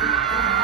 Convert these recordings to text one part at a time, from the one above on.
Thank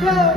Go!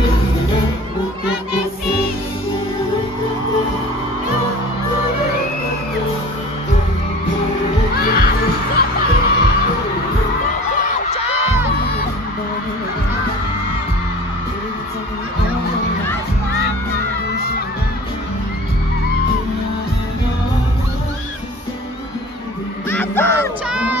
Tchau! tchau.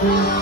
Yeah.